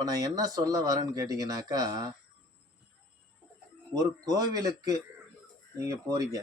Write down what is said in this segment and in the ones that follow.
இப்போ நான் என்ன சொல்ல வரேன்னு கேட்டிங்கனாக்கா ஒரு கோவிலுக்கு நீங்கள் போகிறீங்க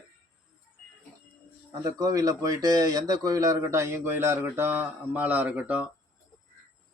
அந்த கோவிலில் போயிட்டு எந்த கோவிலாக இருக்கட்டும் ஐயன் கோயிலாக இருக்கட்டும் அம்மாளாக இருக்கட்டும்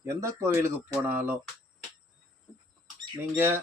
எந்த கோவிலுக்கு போனாலும் நீங்கள்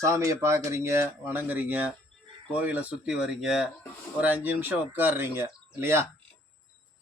சாமியை பார்க்குறீங்க வணங்குறீங்க கோவிலை சுற்றி வரீங்க ஒரு அஞ்சு நிமிஷம் உட்காடுறீங்க இல்லையா?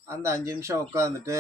அந்த அஞ்சு நிமிஷம் உட்காந்துட்டு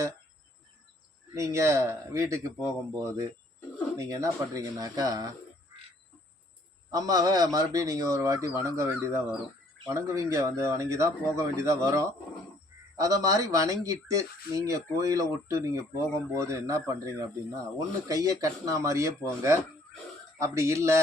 நீங்கள் வீட்டுக்கு போகும்போது நீங்கள் என்ன பண்ணுறீங்கனாக்கா அம்மாவை மறுபடியும் நீங்கள் ஒரு வாட்டி வணங்க வேண்டியதாக வரும். வணங்குவீங்க வந்து வணங்கி தான் போக வேண்டியதாக வரும். அதை மாதிரி வணங்கிட்டு நீங்கள் கோயிலை விட்டு நீங்கள் போகும்போது என்ன பண்ணுறீங்க அப்படின்னா ஒன்று கையை கட்டினா மாதிரியே போங்க. அப்படி இல்லை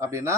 அப்படின்னா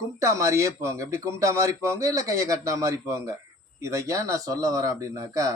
கும்பிட்டா மாதிரியே போங்க. இப்படி கும்பிட்டா மாதிரி போங்க இல்லை கையை கட்டினா மாதிரி போங்க. இதை ஏன் நான் சொல்ல வரேன் அப்படின்னாக்கா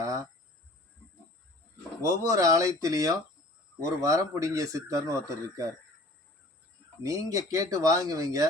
ஒவ்வொரு ஆலயத்திலையும் ஒரு வரம் பிடிங்கிய சித்தர்னு ஒருத்தர் இருக்கார். நீங்கள் கேட்டு வாங்குவீங்க.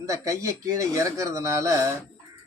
இந்த கையை கீழே இறக்குறதுனால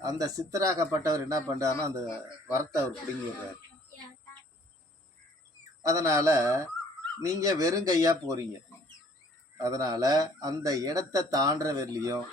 அந்த சித்தராகப்பட்டவர் என்ன பண்ணுறாருன்னா அந்த வரத்தை அவர் பிடிங்கிடுறாரு. அதனால் நீங்கள் வெறும் கையாக போகிறீங்க அதனால் அந்த இடத்த தாண்டுற வரலையும்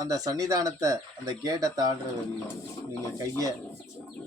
அந்த சன்னிதானத்தை அந்த கேட்டை தாண்டுற வரலையும் நீங்கள் கையை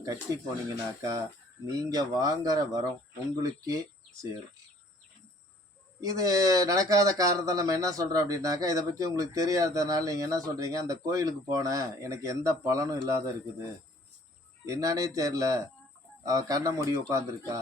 கட்டி போனீங்கனாக்கா நீங்கள் வாங்குற வரம் உங்களுக்கே சேரும். இது நடக்காத காரணத்தை நம்ம என்ன சொல்கிறோம் அப்படின்னாக்கா இதை பற்றி உங்களுக்கு தெரியாததுனால நீங்கள் என்ன சொல்கிறீங்க அந்த கோயிலுக்கு போனேன். எனக்கு எந்த பலனும் இல்லாத இருக்குது. என்னன்னே தெரில அவள் கண்ணை மூடி உட்காந்துருக்கா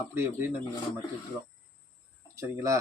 அப்படி இப்படின்னு நம்ம நம்ம திட்டுறோம். சரிங்களா?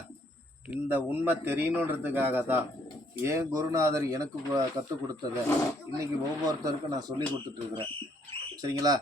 இந்த உண்மை தெரியணுன்றதுக்காக தான் ஏன் குருநாதர் எனக்கு கற்றுக் கொடுத்ததை இன்றைக்கி ஒவ்வொருத்தருக்கும் நான் சொல்லி கொடுத்துட்ருக்குறேன் சரிங்களா?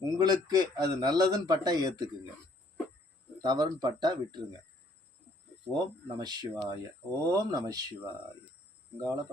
உங்களுக்கு அது நல்லதுன்னு பட்டா ஏற்றுக்குங்க தவறுன்னு பட்டா விட்டுருங்க. ஓம் நம சிவாய ஓம் நம சிவாய. உங்களால்